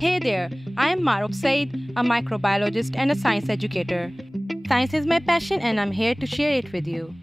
Hey there, I am Maruf Said, a microbiologist and a science educator. Science is my passion and I'm here to share it with you.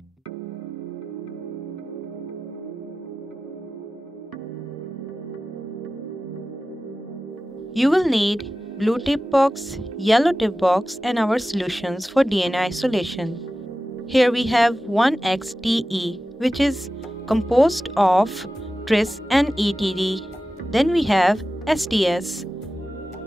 You will need blue tip box, yellow tip box and our solutions for DNA isolation. Here we have 1XTE which is composed of TRIS and EDTA. Then we have SDS.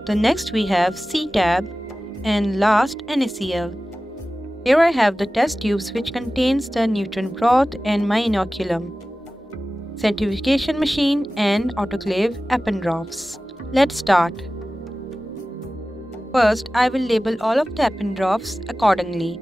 The next we have CTAB and last NaCl. Here I have the test tubes which contains the nutrient broth and my inoculum, centrifugation machine and autoclave Eppendorfs. Let's start. First, I will label all of the Eppendorfs accordingly.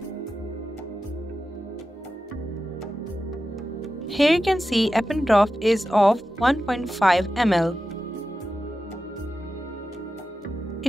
Here you can see Eppendorf is of 1.5 ml.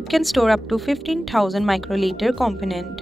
It can store up to 15,000 microliter component.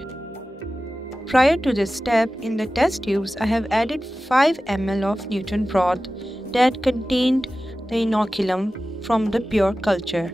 Prior to this step, in the test tubes, I have added 5 ml of nutrient broth that contained the inoculum from the pure culture.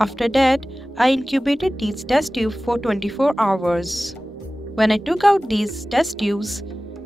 After that, I incubated these test tubes for 24 hours. When I took out these test tubes,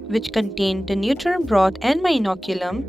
which contained the nutrient broth and my inoculum,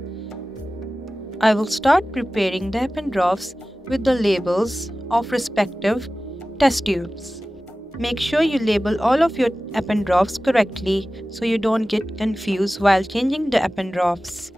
I will start preparing the Eppendorfs with the labels of respective test tubes. Make sure you label all of your Eppendorfs correctly so you don't get confused while changing the Eppendorfs.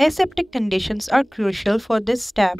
Aseptic conditions are crucial for this step.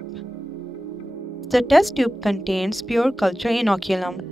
The test tube contains pure culture inoculum.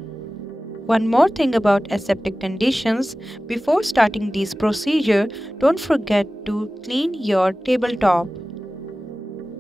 One more thing about aseptic conditions, before starting this procedure, don't forget to clean your tabletop.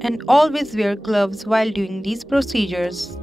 And always wear gloves while doing these procedures.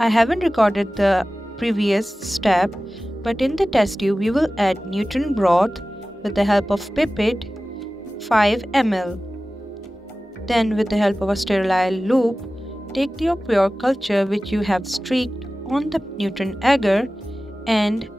I haven't recorded the previous step, but in the test tube we will add nutrient broth with the help of pipette 5 ml. Then with the help of a sterile loop, take your pure culture which you have streaked on the nutrient agar and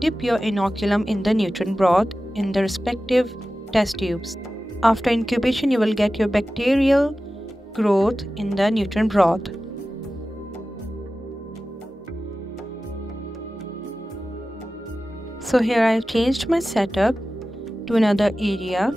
dip your inoculum in the nutrient broth in the respective test tubes. After incubation, you will get your bacterial growth in the nutrient broth. So here I have changed my setup to another area.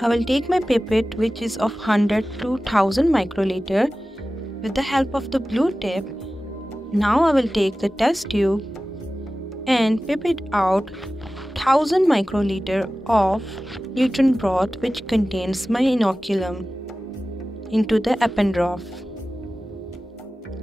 I will take my pipette which is of 100 to 1000 microliter with the help of the blue tip. Now I will take the test tube and pipette out 1000 microliter of nutrient broth which contains my inoculum into the Eppendorf.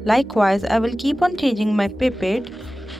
Likewise, I will keep on changing my pipette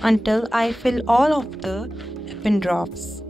until I fill all of the Eppendorfs.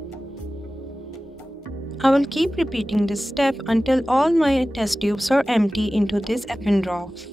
I will keep repeating this step until all my test tubes are empty into this Eppendorf.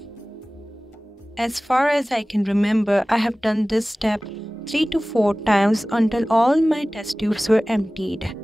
As far as I can remember, I have done this step 3 to 4 times until all my test tubes were emptied.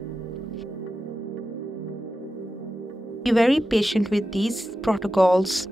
Be very patient with these protocols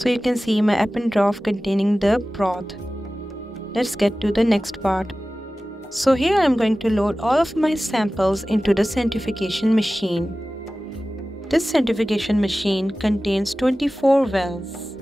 So you can see my Eppendorf containing the broth. Let's get to the next part. So here I'm going to load all of my samples into the centrifugation machine. This centrifugation machine contains 24 wells.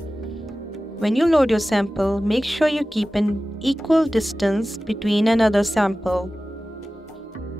When you load your sample, make sure you keep an equal distance between another sample.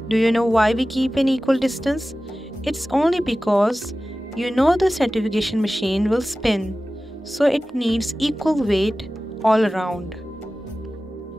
Do you know why we keep an equal distance? It's only because you know the centrifugation machine will spin so it needs equal weight all around.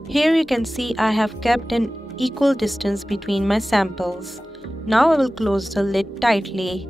Here you can see I have kept an equal distance between my samples. Now I will close the lid tightly.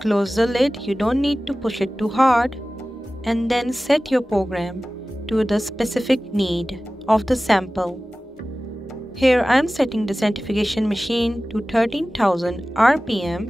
Close the lid, you don't need to push it too hard and then set your program to the specific need of the sample. Here I am setting the centrifugation machine to 13,000 RPM.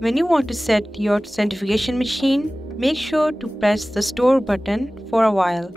When you want to set your centrifugation machine, make sure to press the store button for a while.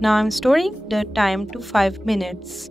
Now I'm storing the time to 5 minutes.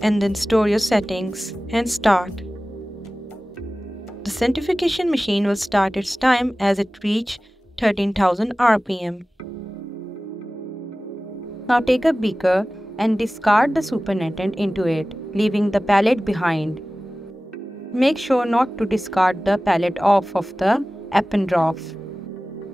And then store your settings and start. The centrifugation machine will start its time as it reach 13,000 RPM. Now take a beaker and discard the supernatant into it. leaving the pellet behind. Make sure not to discard the pellet off of the Eppendorf.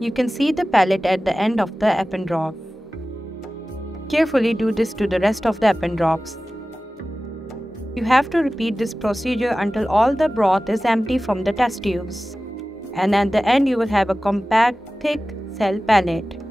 You can see the pellet at the end of the Eppendorf. Carefully do this to the rest of the Eppendorfs. You have to repeat this procedure until all the broth is empty from the test tubes. And at the end you will have a compact, thick cell pellet.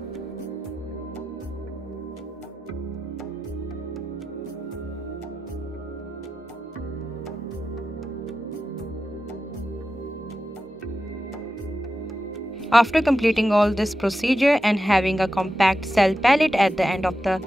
After completing all this procedure and having a compact cell pellet at the end of the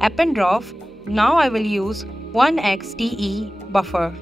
Eppendorf, now I will use 1XTE buffer.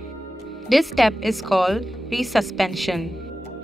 This step is called resuspension.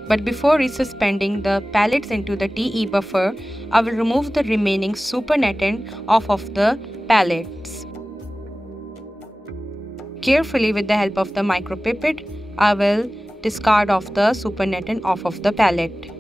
But before resuspending the pellets into the TE buffer, I will remove the remaining supernatant off of the pellets. Carefully with the help of the micropipette, I will discard off the supernatant off of the pellet.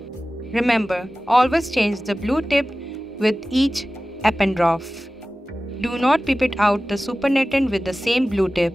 Remember, always change the blue tip with each Eppendorf. Do not pipette out the supernatant with the same blue tip.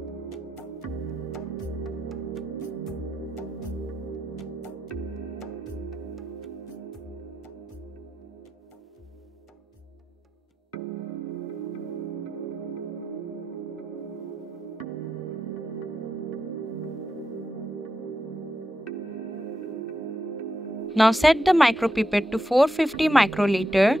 Now set the micropipette to 450 microliter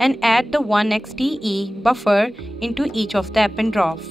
and add the 1xTE buffer into each of the Eppendorf.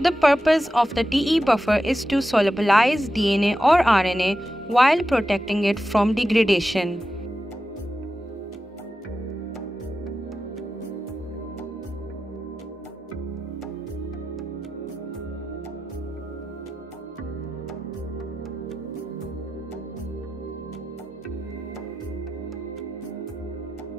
The purpose of the TE buffer is to solubilize DNA or RNA while protecting it from degradation.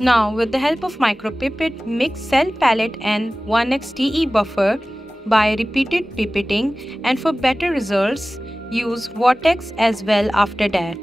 Now with the help of micropipette, mix cell pellet and 1xTE buffer by repeated pipetting and for better results, use Vortex as well after that.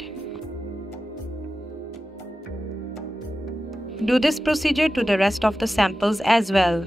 Do this procedure to the rest of the samples as well.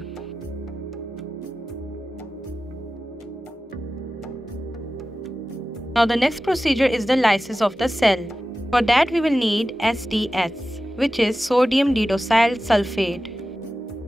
Now the next procedure is the lysis of the cell. For that we will need SDS which is sodium dodecyl sulfate.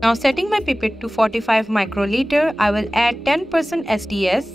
Now setting my pipette to 45 microliter, I will add 10% SDS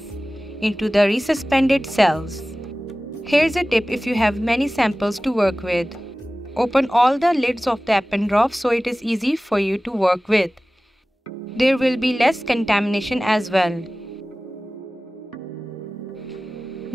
into the resuspended cells. Here's a tip if you have many samples to work with. Open all the lids of the Eppendorf so it is easy for you to work with. There will be less contamination as well.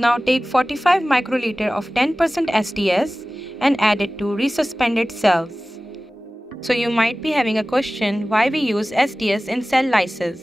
Now take 45 microliter of 10% SDS and add it to resuspended cells. So you might be having a question why we use SDS in cell lysis.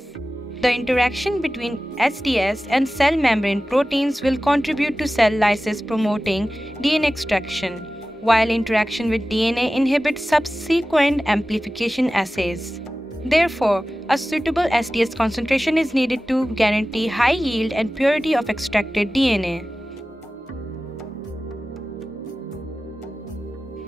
The interaction between SDS and cell membrane proteins will contribute to cell lysis promoting DNA extraction, while interaction with DNA inhibits subsequent amplification assays. Therefore, a suitable SDS concentration is needed to guarantee high yield and purity of extracted DNA.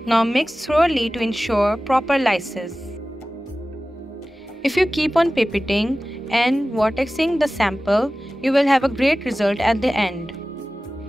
Now mix thoroughly to ensure proper lysis. If you keep on pipetting and vortexing the sample, you will have a great result at the end.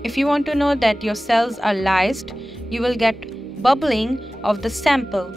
If you want to know that your cells are lysed, you will get bubbling of the sample.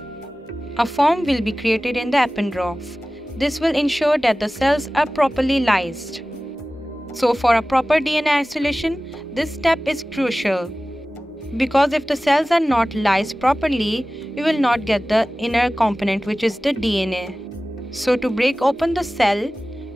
A foam will be created in the Eppendorf. This will ensure that the cells are properly lysed. So for a proper DNA isolation, this step is crucial because if the cells are not lysed properly, you will not get the inner component which is the DNA. So to break open the cell,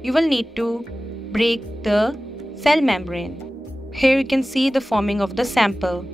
you will need to break the cell membrane. Here you can see the forming of the sample.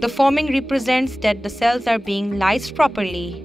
The forming represents that the cells are being lysed properly.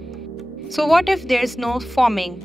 So what if there is no forming?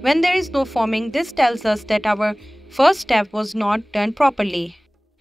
When there is no forming, this tells us that our first step was not done properly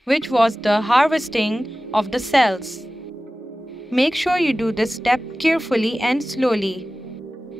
which was the harvesting of the cells. Make sure you do this step carefully and slowly.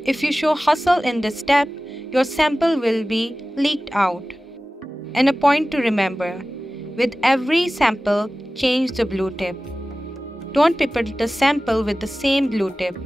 If you show hustle in this step, your sample will be leaked out. And a point to remember, with every sample, change the blue tip. Don't pipette the sample with the same blue tip.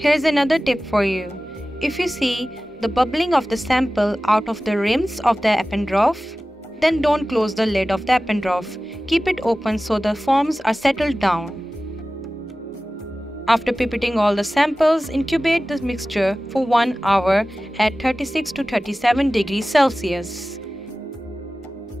Here's another tip for you. If you see the bubbling of the sample out of the rims of the Eppendorf, then don't close the lid of the Eppendorf. Keep it open so the forms are settled down. After pipetting all the samples, incubate the mixture for 1 hour at 36 to 37 degrees Celsius.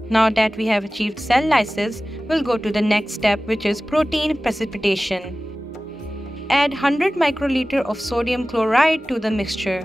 Now that we have achieved cell lysis, we'll go to the next step which is protein precipitation. Add 100 microliter of sodium chloride to the mixture.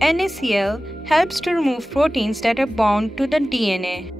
NaCl helps to remove proteins that are bound to the DNA.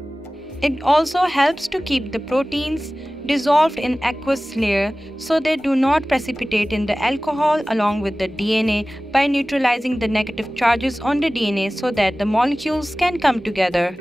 It also helps to keep the proteins dissolved in aqueous layer so they do not precipitate in the alcohol along with the DNA by neutralizing the negative charges on the DNA so that the molecules can come together.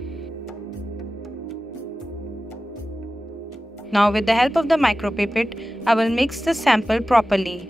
Now with the help of the micropipette, I will mix the sample properly.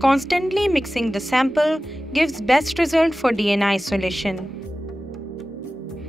Constantly mixing the sample gives best result for DNA isolation.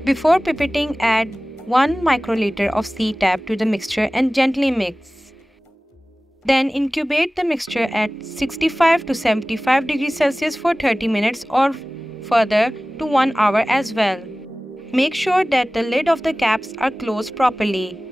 Before pipetting, add 1 microliter of CTAB to the mixture and gently mix. Then incubate the mixture at 65 to 75 degrees Celsius for 30 minutes or further to 1 hour as well. Make sure that the lid of the caps are closed properly.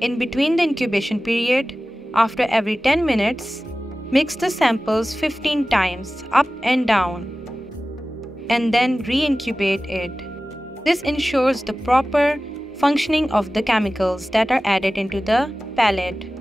In between the incubation period, after every 10 minutes, mix the samples 15 times up and down and then re-incubate it. This ensures the proper functioning of the chemicals that are added into the pellet.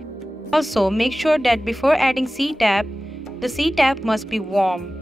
Also, make sure that before adding CTAB, the CTAB must be warm.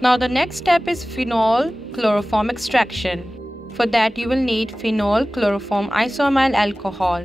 Now the next step is phenol chloroform extraction. For that you will need phenol chloroform isoamyl alcohol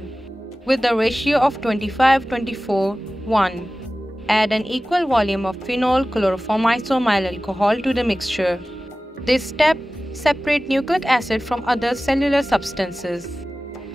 with the ratio of 25-24 1. Add an equal volume of phenol chloroform isoamyl alcohol to the mixture. This step separates nucleic acid from other cellular substances.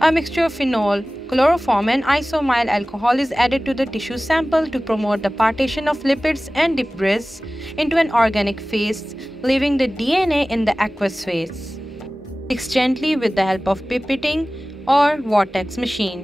A mixture of phenol, chloroform and isoamyl alcohol is added to the tissue sample to promote the partition of lipids and debris into an organic phase, leaving the DNA in the aqueous phase. Mix gently with the help of pipetting or vortex machine.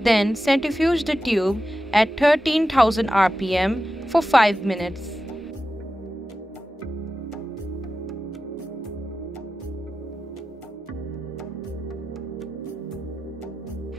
Then centrifuge the tube at 13,000 rpm for 5 minutes.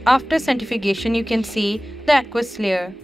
After centrifugation, you can see the aqueous layer.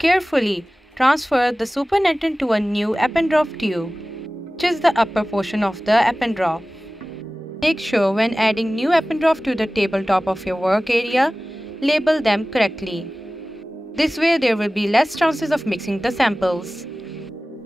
Carefully transfer the supernatant to a new Eppendorf tube, which is the upper portion of the Eppendorf. Make sure when adding new Eppendorf to the tabletop of your work area, label them correctly. This way there will be less chances of mixing the samples.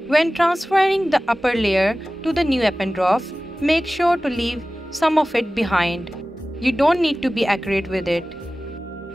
When transferring the upper layer to the new Eppendorf, make sure to leave some of it behind. You don't need to be accurate with it.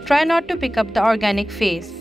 Try not to pick up the organic phase.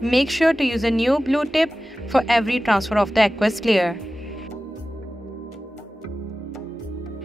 Make sure to use a new glue tip for every transfer of the aqueous layer.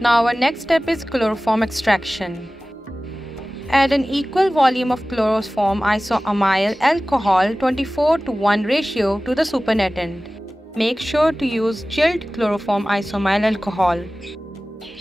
Now our next step is chloroform extraction. Add an equal volume of chloroform isoamyl alcohol 24 to 1 ratio to the supernatant. Make sure to use chilled chloroform isoamyl alcohol.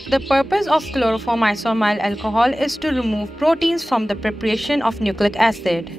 The purpose of chloroform isoamyl alcohol is to remove proteins from the preparation of nucleic acid.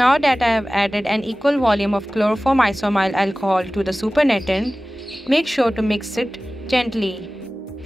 Now that I have added an equal volume of chloroform isoamyl alcohol to the supernatant, make sure to mix it gently.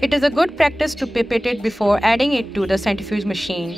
It is a good practice to pipette it before adding it to the centrifuge machine.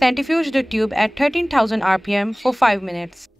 Centrifuge the tube at 13,000 rpm for 5 minutes.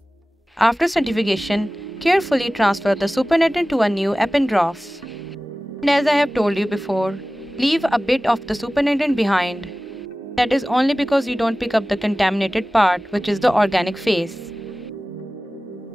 After centrifugation, carefully transfer the supernatant to a new Eppendorf. And as I have told you before, leave a bit of the supernatant behind. That is only because you don't pick up the contaminated part, which is the organic phase.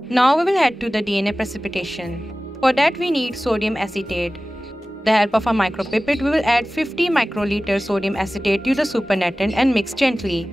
Now we will head to the DNA precipitation. For that we need sodium acetate. With the help of a micropipette, we will add 50 microliter sodium acetate to the supernatant and mix gently.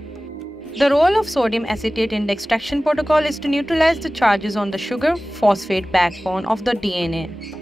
The role of sodium acetate in the extraction protocol is to neutralize the charges on the sugar phosphate backbone of the DNA.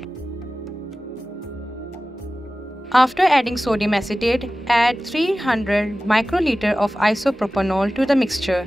After adding sodium acetate, add 300 microliter of isopropanol to the mixture.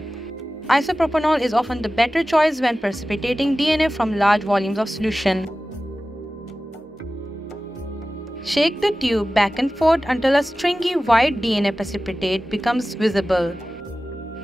Isopropanol is often the better choice when precipitating DNA from large volumes of solution. Shake the tube back and forth until a stringy white DNA precipitate becomes visible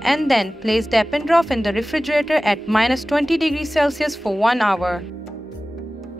and then place the Eppendorf in the refrigerator at minus 20 degrees Celsius for 1 hour.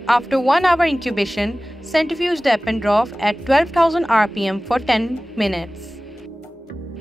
After 1 hour incubation, centrifuge the Eppendorf at 12,000 rpm for 10 minutes.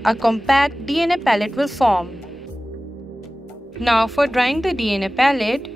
A compact DNA pellet will form. Now for drying the DNA pellet,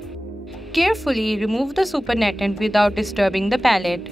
carefully remove the supernatant without disturbing the pellet.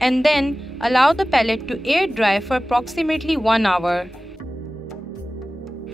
And then allow the pellet to air dry for approximately 1 hour.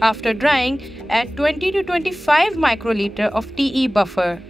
After drying, add 20 to 25 microliter of TE buffer.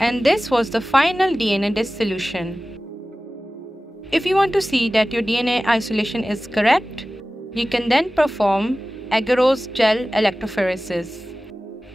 And this was the final DNA dissolution. If you want to see that your DNA isolation is correct, you can then perform agarose gel electrophoresis.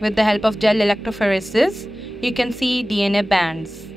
With the help of gel electrophoresis, you can see DNA bands,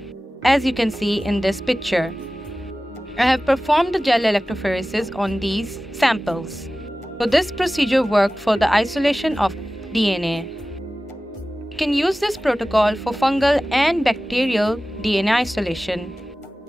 as you can see in this picture. I have performed the gel electrophoresis on these samples. So this procedure worked for the isolation of DNA. You can use this protocol for fungal and bacterial DNA isolation.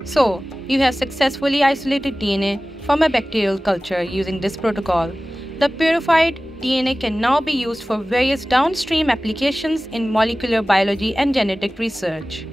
So, you have successfully isolated DNA from a bacterial culture using this protocol. The purified DNA can now be used for various downstream applications in molecular biology and genetic research.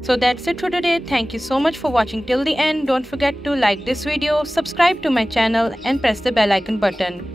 So that's it for today. Thank you so much for watching till the end. Don't forget to like this video, subscribe to my channel and press the bell icon button.